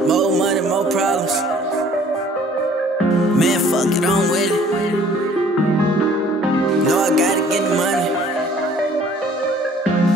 More money, more problems. Man, fuck it, I'm with it. Know I gotta get the money.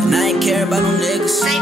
And I ain't care about no niggas. I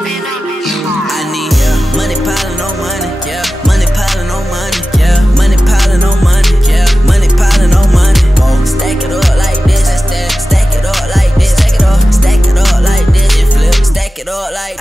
need yeah, money piling on money, yeah. Money piling on money, yeah. Money piling on money, yeah. Money piling on money. Oh, stack it up like this, stack, stack it up like this, stack it up, stack it up like this, flip, stack it up like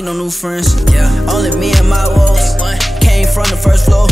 need no new friends, yeah. Only me and my wolves. Came from the first floor.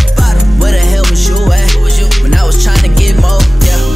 Where the hell was you at? When I was trying to get more, yeah.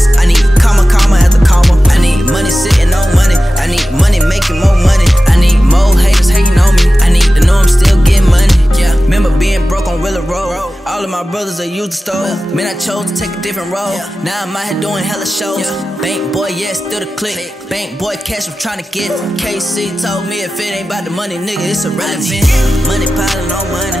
All of my brothers are used to stove. Man, I chose to take a different road. Now I'm out here doing hella shows. Bank boy, yeah, still the click. Bank boy, cash I'm trying to get. KC told me if it ain't about the money, nigga, it's irrelevant. Money piling on money.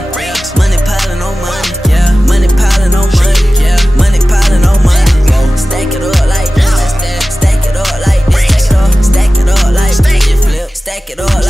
Money piling on money. Yeah, money piling on money. Yeah, money piling on money. Stack it up like this. Stack it up like this. Stack it up, stack it up like this. Flip. Stack it up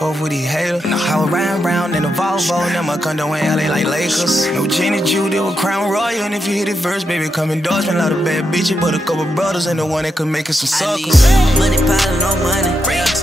forth with these haters. I was riding round in a Volvo, and my condo in LA like Lakers. No Jenny Jew, they were Crown Royal, and if you hit it first, baby, come endorsement. A lot of bad bitches, but a couple brothers, and the one that could make it some suckers. money piling on money.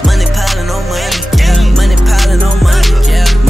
Money piling on money. Money piling on money. Yeah.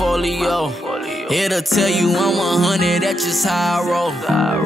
Portfolio. It'll tell you I'm 100, that's just how I roll.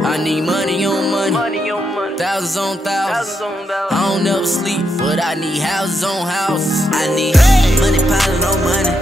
I need money on money, thousands on thousands. I don't never sleep, but I need houses on houses. I need money piling on money.